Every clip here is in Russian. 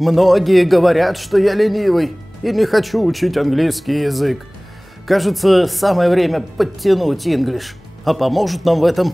Многие говорят, что я ленивый и не хочу учить английский язык. Кажется, самое время подтянуть инглиш. А поможет нам в этом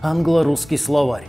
англо-русский словарь.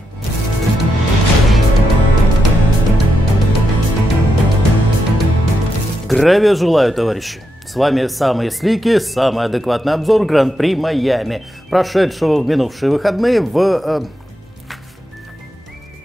Здравия желаю, товарищи! С вами самые слики, самый адекватный обзор Гран-при Майами, прошедшего в минувшие выходные в э,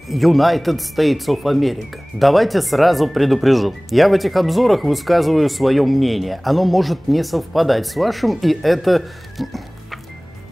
United States of America. Давайте сразу предупрежу. Я в этих обзорах высказываю свое мнение. Оно может не совпадать с вашим, и это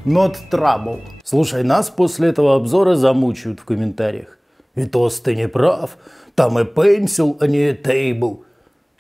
not trouble. Слушай, нас после этого обзора замучают в комментариях. Витос, ты не прав. Там и pencil, а не table.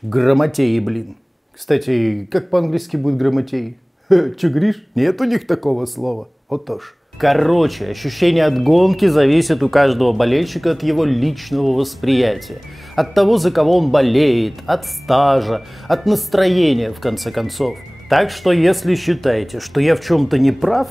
Грамотеи, блин. Кстати, как по-английски будет грамотеи? Че, Гриш? Нет у них такого слова. Вот тоже. Короче, ощущение от гонки зависит у каждого болельщика от его личного восприятия. От того, за кого он болеет, от стажа, от настроения, в конце концов. Так что, если считаете, что я в чем-то не прав,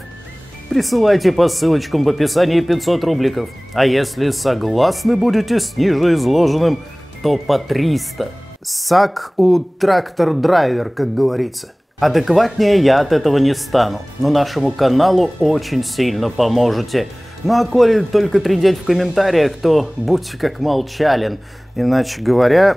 присылайте по ссылочкам в описании 500 рубликов. А если согласны будете с ниже изложенным, то по 300. Сак у трактор-драйвер, как говорится. Адекватнее я от этого не стану, но нашему каналу очень сильно поможете. Ну а коли только трендеть в комментариях, то будьте как молчален. Иначе говоря,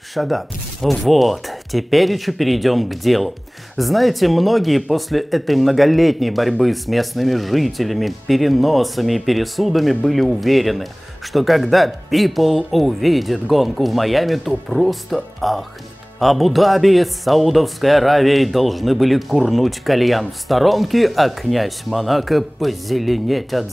шадап. Вот, теперь еще перейдем к делу. Знаете, многие после этой многолетней борьбы с местными жителями, переносами и пересудами были уверены – что когда People увидит гонку в Майами, то просто ахнет. Абу-Даби с Саудовской Аравией должны были курнуть кальян в сторонке, а князь Монако позеленеть от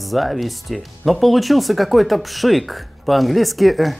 зависти. Но получился какой-то пшик, по-английски э,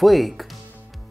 фейк.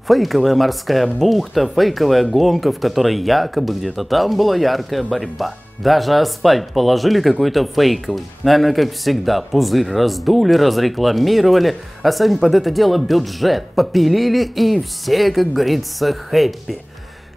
Фейковая морская бухта, фейковая гонка, в которой якобы где-то там была яркая борьба. Даже асфальт положили какой-то фейковый. Наверное, как всегда, пузырь раздули, разрекламировали, а сами под это дело бюджет попилили и все, как говорится, хэппи.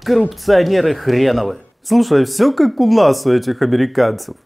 Коррупционеры хреновы. Слушай, все как у нас у этих американцев.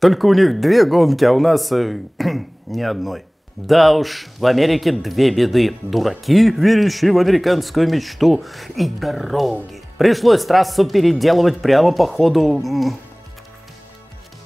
Только у них две гонки, а у нас э, ни одной. Да уж, в Америке две беды. Дураки, верящие в американскую мечту, и дороги. Пришлось трассу переделывать прямо по ходу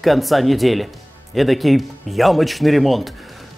конца недели. Эдакий ямочный ремонт.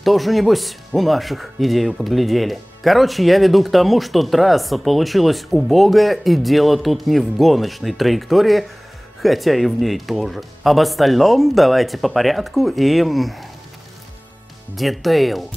Тоже, небось, у наших идею подглядели. Короче, я веду к тому, что трасса получилась убогая, и дело тут не в гоночной траектории, хотя и в ней тоже. Об остальном давайте по порядку и... Детейл.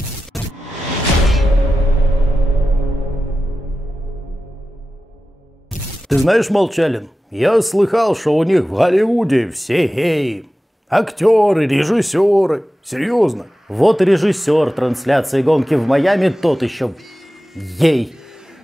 Ты знаешь, Молчалин, я слыхал, что у них в Голливуде все геи. Актеры, режиссеры. Серьезно. Вот режиссер трансляции гонки в Майами, тот еще ей.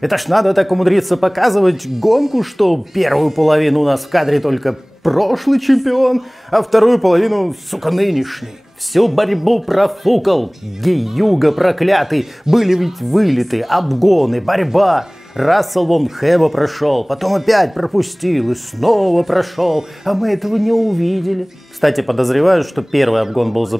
Это ж надо так умудриться показывать гонку, что первую половину у нас в кадре только прошлый чемпион, а вторую половину, сука, нынешний. Всю борьбу профукал, гей-юга проклятый. Были ведь вылеты, обгоны, борьба. Рассел вон Хэва прошел, потом опять пропустил и снова прошел, а мы этого не увидели. Кстати, подозреваю, что первый обгон был за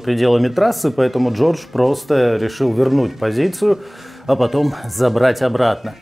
пределами трассы, поэтому Джордж просто решил вернуть позицию, а потом забрать обратно.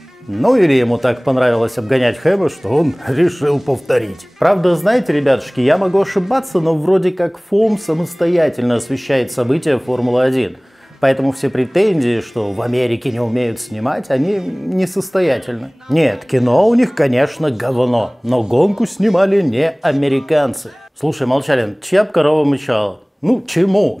Ну или ему так понравилось обгонять Хэба, что он решил повторить. Правда, знаете, ребятушки, я могу ошибаться, но вроде как ФОМ самостоятельно освещает события Формулы-1. Поэтому все претензии, что в Америке не умеют снимать, они несостоятельны. Нет, кино у них, конечно, говно, но гонку снимали не американцы. Слушай, Молчалин, чья б корова мычала? Ну, чему?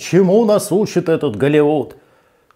Чему нас учит этот Голливуд?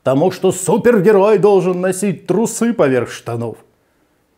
Тому, что супергерой должен носить трусы поверх штанов.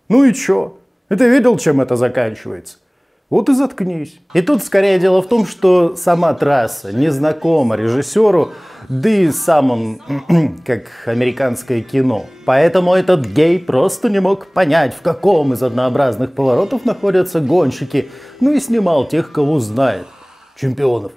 Ну и чё? ты видел, чем это заканчивается? Вот и заткнись. И тут скорее дело в том, что сама трасса незнакома режиссеру, да и сам он как американское кино. Поэтому этот гей просто не мог понять, в каком из однообразных поворотов находятся гонщики, ну и снимал тех, кого знает. Чемпионов.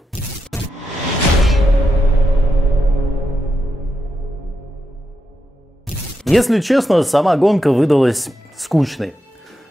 Если честно, сама гонка выдалась скучной.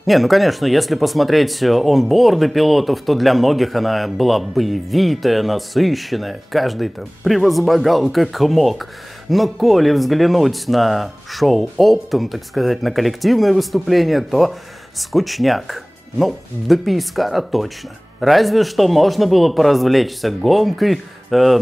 Не, ну конечно, если посмотреть онборды пилотов, то для многих она была боевитая, насыщенная, каждый там превозмогал как мог. Но коли взглянуть на шоу оптом, так сказать, на коллективное выступление, то скучняк. Ну, до Пискара точно. Разве что можно было поразвлечься гонкой э,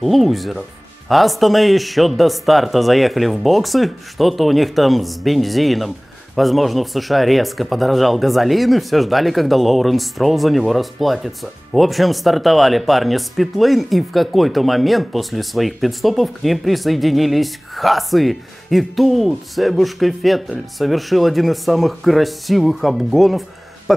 лузеров. Астона еще до старта заехали в боксы, что-то у них там с бензином – Возможно, в США резко подорожал газолин, и все ждали, когда Лоуренс Строу за него расплатится. В общем, стартовали парни с питлейн, и в какой-то момент после своих пидстопов к ним присоединились хасы. И тут Себушка Феттель совершил один из самых красивых обгонов, по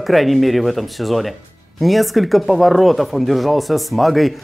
крайней мере в этом сезоне. Несколько поворотов он держался с магой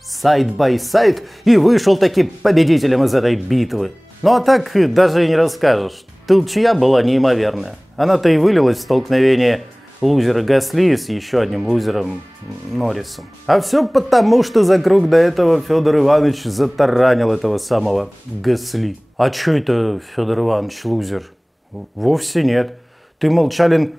side by side и вышел таки победителем из этой битвы. Ну а так даже и не расскажешь. Толчья была неимоверная. Она-то и вылилась в столкновение лузера Гасли с еще одним лузером Норрисом. А все потому, что за круг до этого Федор Иванович затаранил этого самого Гасли. А что это Федор Иванович лузер? Вовсе нет. Ты, Молчалин,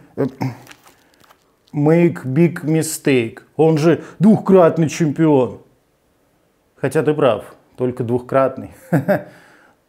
make big mistake. Он же двухкратный чемпион. Хотя ты прав, только двухкратный.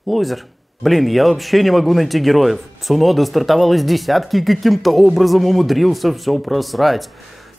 Лузер. Блин, я вообще не могу найти героев. Цунода стартовал из десятки и каким-то образом умудрился все просрать.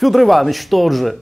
Федор Иванович тот же.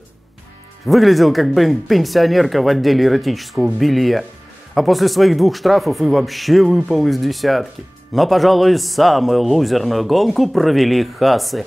Выглядел как, блин, пенсионерка в отделе эротического белья. А после своих двух штрафов и вообще выпал из десятки. Но, пожалуй, самую лузерную гонку провели хасы.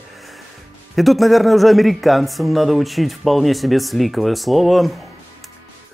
И тут, наверное, уже американцам надо учить вполне себе сликовое слово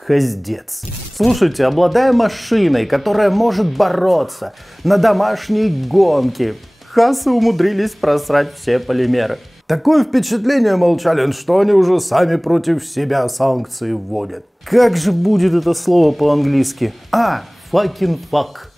Хоздец. Слушайте, обладая машиной, которая может бороться на домашней гонке, хасы умудрились просрать все полимеры. Такое впечатление, Молчалин, что они уже сами против себя санкции вводят. Как же будет это слово по-английски? А, fucking fuck.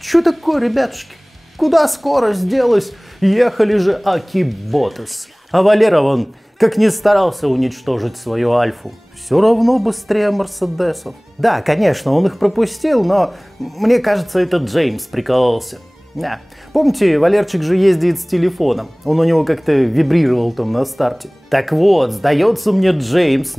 Что такое, ребятушки? Куда скорость делась? Ехали же Аки Ботас. А Валера вон как не старался уничтожить свою Альфу, все равно быстрее Мерседесов. Да, конечно, он их пропустил, но мне кажется, это Джеймс прикололся. Да. Помните, Валерчик же ездит с телефоном. Он у него как-то вибрировал там на старте. Так вот, сдается мне, Джеймс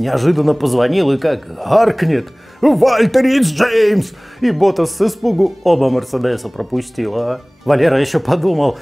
неожиданно позвонил и как гаркнет. Вальтериц Джеймс! И Ботас с испугу оба Мерседеса пропустил, а Валера еще подумал,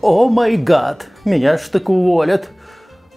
о май гад, меня ж так уволят.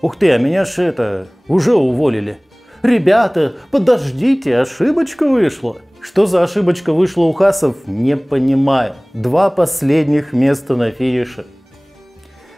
Ух ты, а меня ж это, уже уволили. Ребята, подождите, ошибочка вышла. Что за ошибочка вышла у Хасов, не понимаю. Два последних места на финише.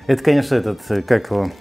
Это, конечно, этот, как его,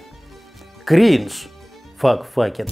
кринж. Fuck fucking.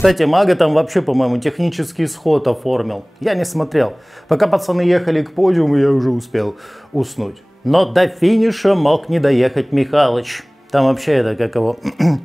Кстати, Мага там вообще, по-моему, технический сход оформил. Я не смотрел. Пока пацаны ехали к подиуму, я уже успел уснуть. Но до финиша мог не доехать Михалыч. Там вообще это как его...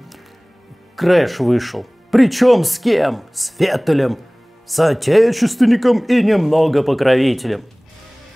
Crash вышел. Причем с кем? С Феттелем. С отечественником и немного покровителем.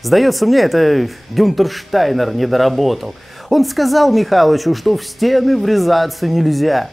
Сдается мне, это Гюнтер Штайнер не доработал. Он сказал Михалычу, что в стены врезаться нельзя.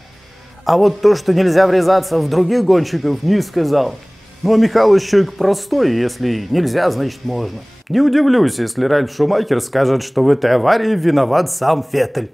А вот то, что нельзя врезаться в других гонщиков, не сказал. Ну а Михалыч человек простой, если нельзя, значит можно. Не удивлюсь, если Ральф Шумахер скажет, что в этой аварии виноват сам Феттель.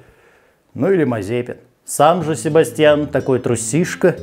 Ну или Мазепин. Сам же Себастьян, такой трусишка,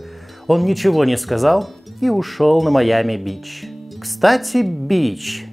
он ничего не сказал и ушел на Майами-Бич. Кстати, bitch.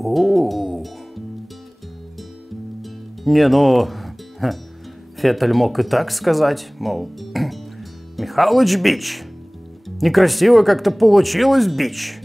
О, Не, ну, Феттель мог и так сказать, мол, Михалыч bitch, некрасиво как-то получилось, bitch.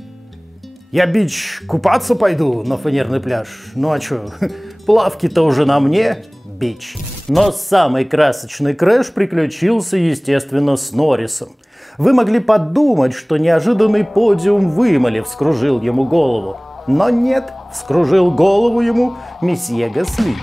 Я, bitch, купаться пойду на фанерный пляж. Ну а чё, плавки-то уже на мне, bitch. Но самый красочный крэш приключился, естественно, с Норрисом. Вы могли подумать, что неожиданный подиум вымолив вскружил ему голову. Но нет, вскружил голову ему месье Гасли.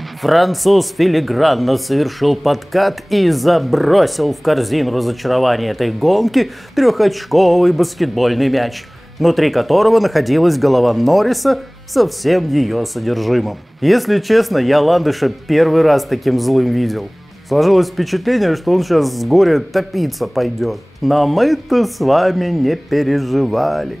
Француз филигранно совершил подкат и забросил в корзину разочарования этой гонки трехочковый баскетбольный мяч, внутри которого находилась голова Норриса, со всем ее содержимым. Если честно, я Ландыша первый раз таким злым видел. Сложилось впечатление, что он сейчас с горя топиться пойдет. Но мы-то с вами не переживали.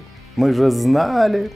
Мы же знали.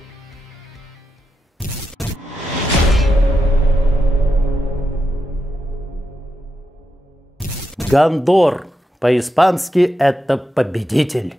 Гандор. По-испански это победитель.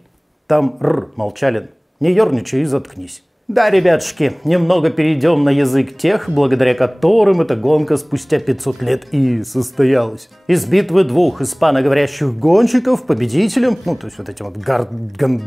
Там р, молчалин. Не ерничай и заткнись. Да, ребятушки, немного перейдем на язык тех, благодаря которым эта гонка спустя 500 лет и состоялась. Из битвы двух испаноговорящих гонщиков победителем, ну, то есть вот этим вот гар... ган...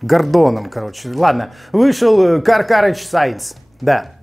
Гордоном, короче. Ладно, вышел Каркарыч Сайнс. Да.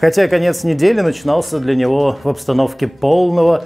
Хотя конец недели начинался для него в обстановке полного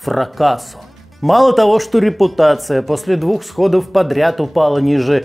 фракасу. Мало того, что репутация после двух сходов подряд упала ниже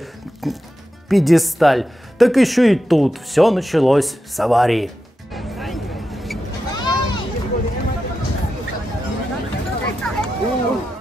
пьедесталь, так еще и тут все началось с аварии.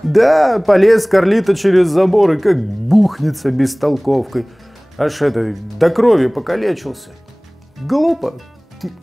Да, полез Карлита через забор и как бухнется бестолковкой. Аж это, до крови покалечился. Глупо,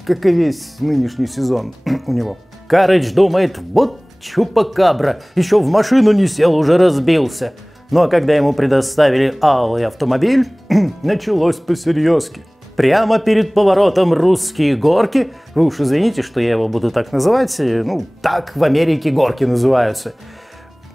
как и весь нынешний сезон у него. Карыч думает, вот чупакабра, еще в машину не сел, уже разбился. Ну а когда ему предоставили алый автомобиль, началось по-серьезки. Прямо перед поворотом русские горки, вы уж извините, что я его буду так называть, ну так в Америке горки называются.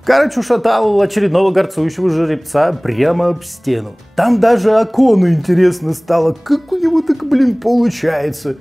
Карыч ушатал очередного горцующего жеребца прямо об стену. Там даже Акону интересно стало, как у него так, блин, получается.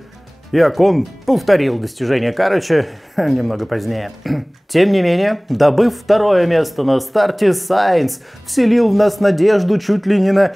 И Акон повторил достижение Карыча немного позднее. Тем не менее, добыв второе место на старте, Сайнс вселил в нас надежду чуть ли не на...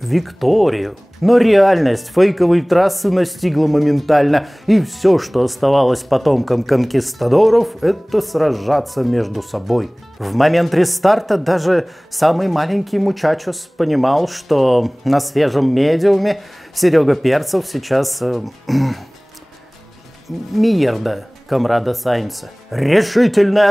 Викторию. Но реальность фейковой трассы настигла моментально, и все, что оставалось потомкам конкистадоров, это сражаться между собой. В момент рестарта даже самый маленький мучачос понимал, что на свежем медиуме Серега Перцев сейчас э, Миерда, комрада Сайнца. Решительная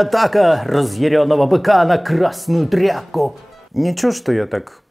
атака разъяренного быка на красную тряпку. Ничего, что я так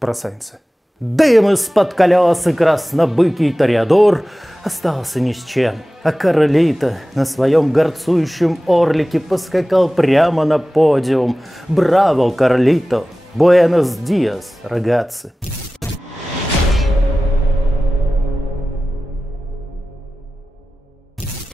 про Сайнца. Дым из-под колес и краснобыкий Тореадор остался ни с чем. А Каролита на своем горцующем орлике поскакал прямо на подиум. Браво, Карлито! Буэнос Диас, рогатцы!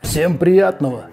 Всем приятного!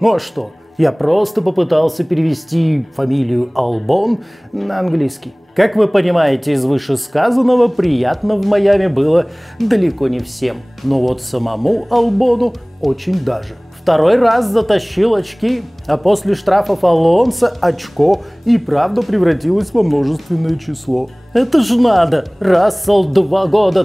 Ну а что, я просто попытался перевести фамилию Албон на английский. Как вы понимаете из вышесказанного, приятно в Майами было далеко не всем. Но вот самому Албону очень даже. Второй раз затащил очки, а после штрафов Алонса очко и правда превратилось во множественное число. Это ж надо! Рассел два года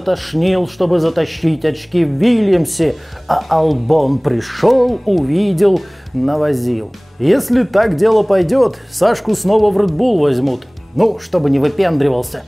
тошнил, чтобы затащить очки в Вильямсе, а Албон пришел, увидел, навозил. Если так дело пойдет, Сашку снова в Редбул возьмут. Ну, чтобы не выпендривался.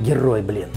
Герой, блин.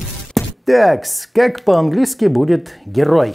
Такс, как по-английски будет герой?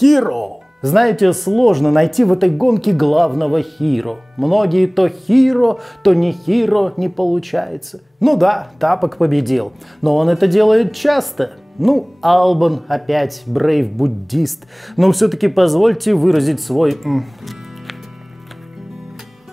Hero. Знаете, сложно найти в этой гонке главного хиро. Многие то хиро, то не хиро не получается. Ну да, Тапок победил, но он это делает часто. Ну, Албан опять брейв буддист. Но все-таки позвольте выразить свой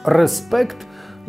респект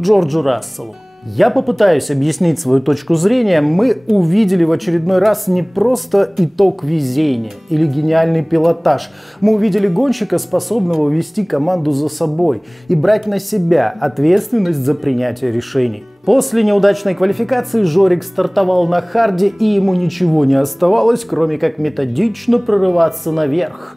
Джорджу Расселу. Я попытаюсь объяснить свою точку зрения. Мы увидели в очередной раз не просто итог везения или гениальный пилотаж. Мы увидели гонщика, способного вести команду за собой и брать на себя ответственность за принятие решений. После неудачной квалификации Жорик стартовал на харде, и ему ничего не оставалось, кроме как методично прорываться наверх.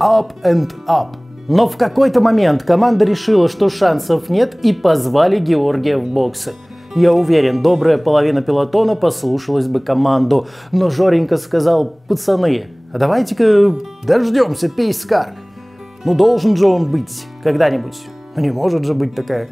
Up and up. Но в какой-то момент команда решила, что шансов нет и позвали Георгия в боксы. Я уверен, добрая половина пилотона послушалась бы команду, но Жоренька сказал, пацаны, а давайте-ка дождемся Пейскар. Ну должен же он быть когда-нибудь. Ну не может же быть такая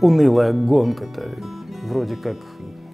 унылая гонка-то. Вроде как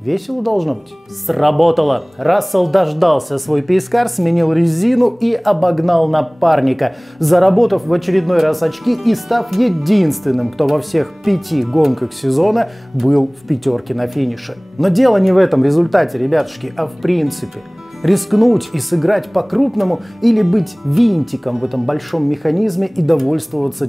Весело должно быть. Сработало. Рассел дождался свой пейскар, сменил резину и обогнал напарника, заработав в очередной раз очки и став единственным, кто во всех пяти гонках сезона был в пятерке на финише. Но дело не в этом результате, ребятушки, а в принципе рискнуть и сыграть по-крупному или быть винтиком в этом большом механизме и довольствоваться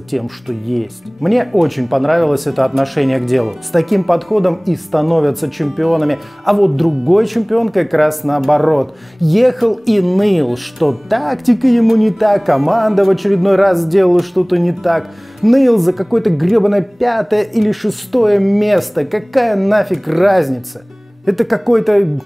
тем, что есть. Мне очень понравилось это отношение к делу. С таким подходом и становятся чемпионами. А вот другой чемпион как раз наоборот. Ехал и ныл, что тактика ему не та, команда в очередной раз сделала что-то не так. Ныл за какое-то гребаное пятое или шестое место. Какая нафиг разница? Это какой-то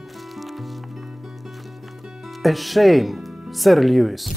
A shame, сэр Льюис.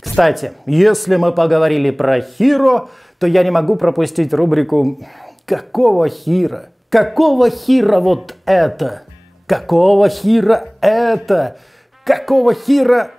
Кстати, если мы поговорили про Хиро, то я не могу пропустить рубрику «Какого Хира?» Какого Хира вот это? Какого Хира это? Какого Хира...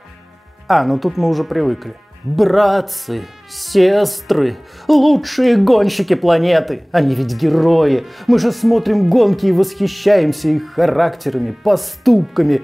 А, ну тут мы уже привыкли. Братцы, сестры, лучшие гонщики планеты. Они ведь герои. Мы же смотрим гонки и восхищаемся их характерами, поступками,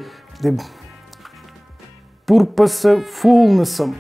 пурпосефулнесом.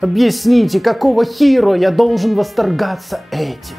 Объясните, какого хиро я должен восторгаться этим?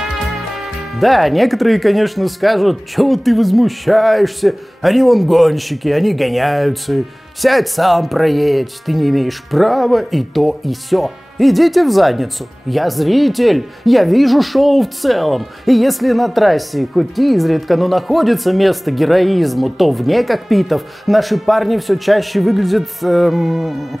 Да, некоторые, конечно, скажут, чего ты возмущаешься, они вон гонщики, они гоняются, сядь сам проедь, ты не имеешь права и то и все. Идите в задницу. Я зритель, я вижу шоу в целом. И если на трассе хоть изредка, но находится место героизму, то вне кокпитов наши парни все чаще выглядят эм,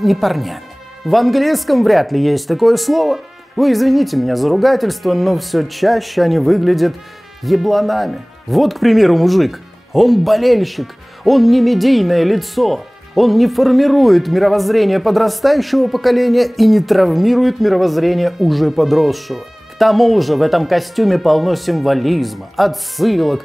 не парнями. В английском вряд ли есть такое слово – вы извините меня за ругательство, но все чаще они выглядят ебланами. Вот, к примеру, мужик. Он болельщик, он не медийное лицо, он не формирует мировоззрение подрастающего поколения и не травмирует мировоззрение уже подросшего. К тому же в этом костюме полно символизма, отсылок,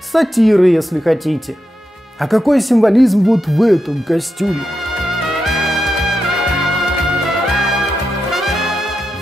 сатиры, если хотите. А какой символизм вот в этом костюме?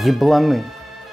Ебланы.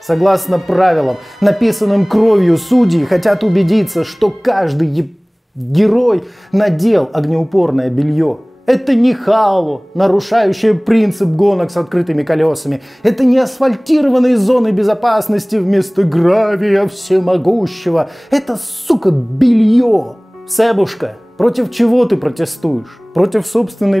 Согласно правилам, написанным кровью судьи, хотят убедиться, что каждый е... герой надел огнеупорное белье. Это не хало, нарушающее принцип гонок с открытыми колесами. Это не асфальтированные зоны безопасности вместо гравия всемогущего. Это, сука, белье. Себушка, против чего ты протестуешь? Против собственной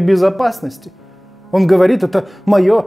безопасности? Он говорит, это мое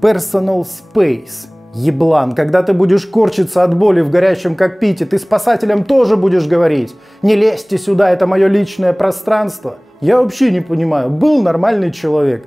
Personal Space. Еблан, когда ты будешь корчиться от боли в горящем кокпите, ты спасателям тоже будешь говорить. Не лезьте сюда, это мое личное пространство. Я вообще не понимаю, был нормальный человек.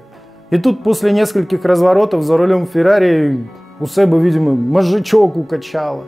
И тут после нескольких разворотов за рулем Феррари у Себа, видимо, мозжечок укачало.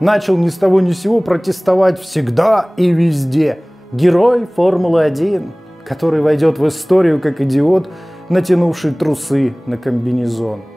Начал ни с того ни с сего протестовать всегда и везде. Герой Формулы-1, который войдет в историю как идиот, натянувший трусы на комбинезон.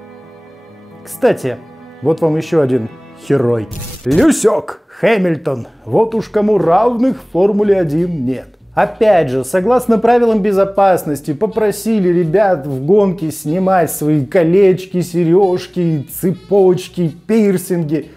Кстати, вот вам еще один герой. Люсек, Хэмилтон. Вот уж кому равных в Формуле 1 нет. Опять же, согласно правилам безопасности, попросили ребят в гонке снимать свои колечки, сережки, цепочки, пирсинги.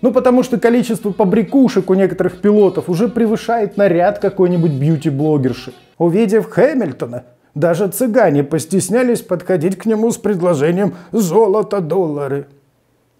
Ну, потому что количество побрякушек у некоторых пилотов уже превышает наряд какой-нибудь бьюти-блогерши. Увидев Хэмилтона, даже цыгане постеснялись подходить к нему с предложением «золото доллары».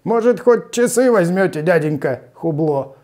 «Может, хоть часы возьмете, дяденька, хубло?»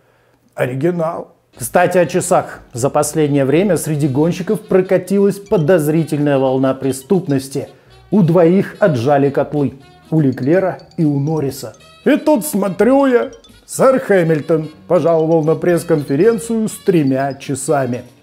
Оригинал. Кстати, о часах. За последнее время среди гонщиков прокатилась подозрительная волна преступности. У двоих отжали котлы. У Леклера и у Норриса. И тут смотрю я, сэр Хэмилтон пожаловал на пресс-конференцию с тремя часами –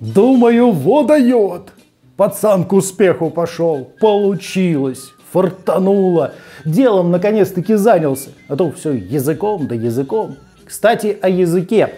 Думаю, водает. Пацан к успеху пошел. Получилось. Фартануло. Делом наконец-таки занялся. А то все языком да языком. Кстати, о языке.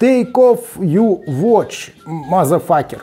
Take off you watch, motherfucker.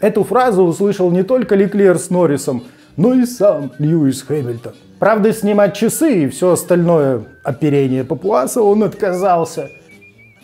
Эту фразу услышал не только Леклер с Норрисом, но и сам Льюис Хэмилтон. Правда, снимать часы и все остальное оперение папуаса он отказался.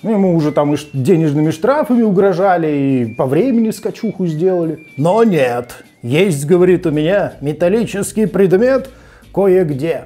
Ну, ему уже там и денежными штрафами угрожали, и по времени скачуху сделали. Но нет, есть, говорит, у меня металлический предмет кое-где.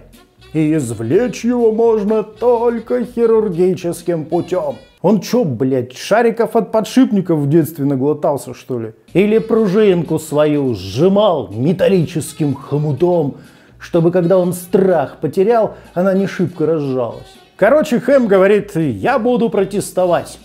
И извлечь его можно только хирургическим путем. Он чё, блядь, шариков от подшипников в детстве наглотался, что ли? Или пружинку свою сжимал металлическим хомутом, чтобы когда он страх потерял, она не шибко разжалась. Короче, Хэм говорит, я буду протестовать.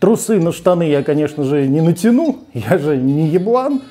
Трусы на штаны я, конечно же, не натяну, я же не еблан.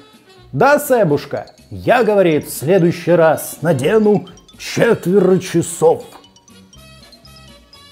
Да, Сэбушка, я, говорит, в следующий раз надену четверо часов.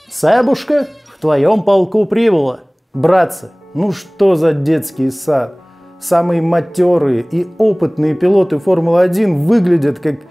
Сэбушка, в твоем полку прибыло. Братцы, ну что за детский сад? Самые матерые и опытные пилоты Формулы-1 выглядят как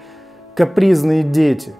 капризные дети.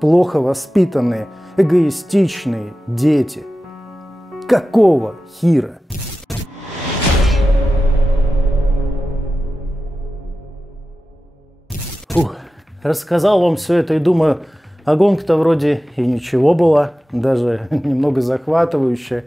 Плохо воспитанные, эгоистичные дети. Какого хира? Фух, рассказал вам все это и думаю, а гонка-то вроде и ничего была, даже немного захватывающая.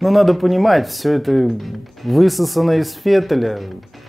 Но надо понимать, все это высосано из фетеля,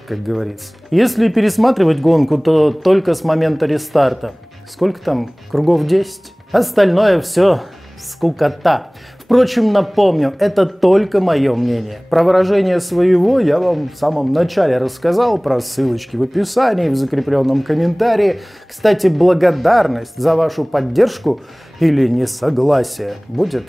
как говорится. Если пересматривать гонку, то только с момента рестарта. Сколько там? Кругов 10? Остальное все скукота. Впрочем, напомню, это только мое мнение. Про выражение своего я вам в самом начале рассказал, про ссылочки в описании, в закрепленном комментарии. Кстати, благодарность за вашу поддержку или несогласие будет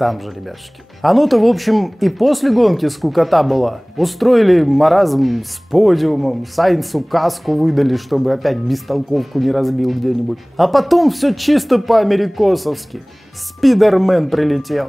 там же, ребятушки. А ну-то, в общем, и после гонки скукота была. Устроили маразм с подиумом, Сайнсу каску выдали, чтобы опять бестолковку не разбил где-нибудь. А потом все чисто по-америкосовски. Спидермен прилетел.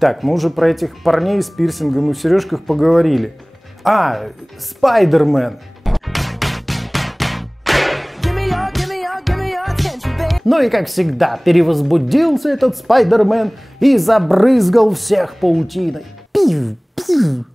Так, мы уже про этих парней с пирсингом и в сережках поговорили. А, Спайдермен. Ну и как всегда, перевозбудился этот Спайдермен и забрызгал всех паутиной. Пив, пив.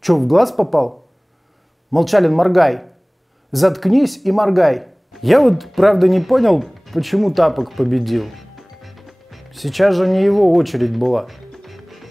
Че, в глаз попал? Молчалин, моргай. Заткнись и моргай. Я вот, правда, не понял, почему Тапок победил. Сейчас же не его очередь была.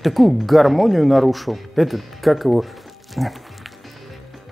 Такую гармонию нарушил. Этот, как его...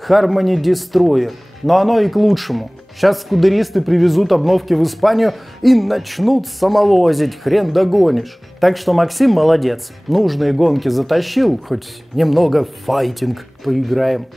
Harmony Destroyer. Но оно и к лучшему. Сейчас скудеристы привезут обновки в Испанию и начнут самовозить, хрен догонишь. Так что Максим молодец. Нужные гонки затащил, хоть немного файтинг поиграем.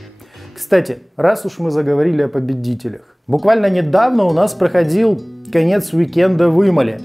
Кстати, раз уж мы заговорили о победителях. Буквально недавно у нас проходил конец уикенда в Имале.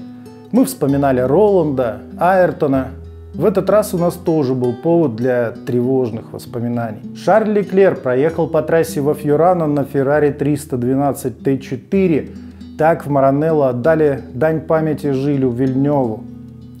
Мы вспоминали Роланда, Айртона, в этот раз у нас тоже был повод для тревожных воспоминаний. Шарль Леклер проехал по трассе во Фьюрано на Ferrari 312 T4. Так в Маранелло отдали дань памяти Жилю Вильневу,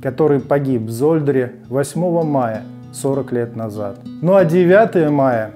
который погиб в Зольдере 8 мая 40 лет назад. Ну а 9 мая,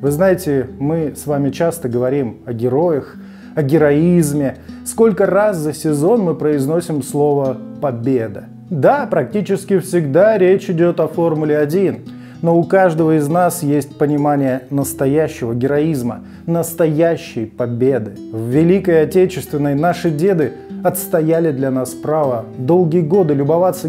вы знаете, мы с вами часто говорим о героях, о героизме. Сколько раз за сезон мы произносим слово «победа». Да, практически всегда речь идет о Формуле-1, но у каждого из нас есть понимание настоящего героизма, настоящей победы. В Великой Отечественной наши деды отстояли для нас право долгие годы любоваться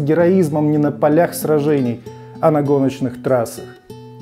героизмом не на полях сражений, а на гоночных трассах.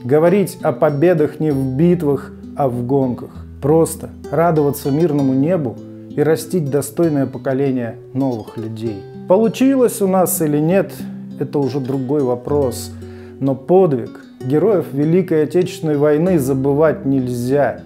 Говорить о победах не в битвах, а в гонках. Просто радоваться мирному небу и растить достойное поколение новых людей. Получилось у нас или нет, это уже другой вопрос. Но подвиг героев Великой Отечественной войны забывать нельзя.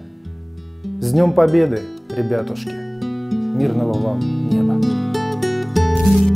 С Днем Победы, ребятушки! Мирного вам неба! трасса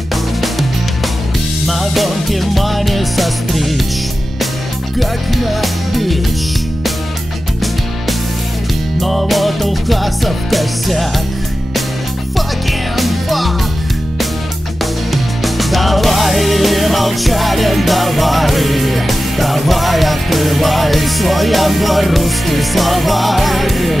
свой англо-русский словарь.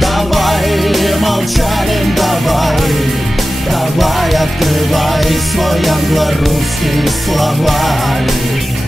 Давай молчалим, давай. Давай открывай свой англо-русский словарь.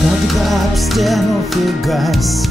Когда об стену фигась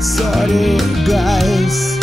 Sorry, guys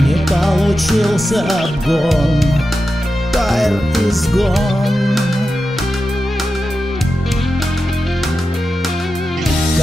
Не получился обгон Tire is gone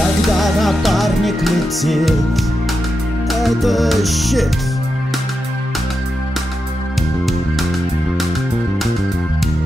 Когда напарник летит. Это щит.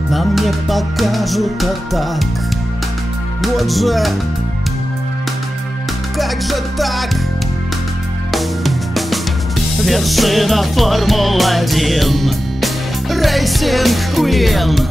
Нам не покажут а так Вот же. Как же так? Вершина Формул-1 Рейсинг Queen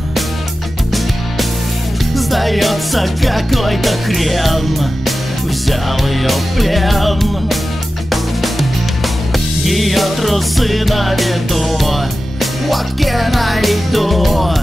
Сдается какой-то хрен Взял ее в плен. Ее трусы на виду. Can I do?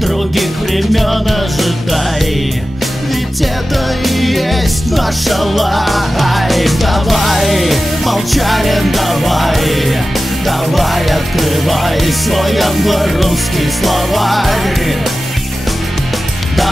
Других времен ожидай Ведь это и есть наша лай. Давай, молчалин, давай Давай, открывай свой англо-русский словарь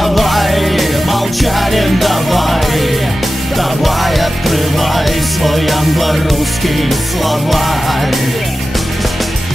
Давай, молчалин, давай. Давай, открывай свой англо-русский словарь.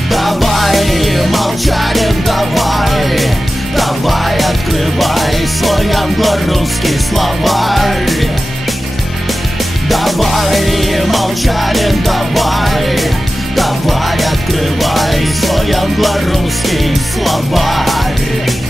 Давай, молчалин, давай. Давай, открывай свой англо-русский словарь. Давай, молчалин, давай. Давай, открывай свой англо-русский словарь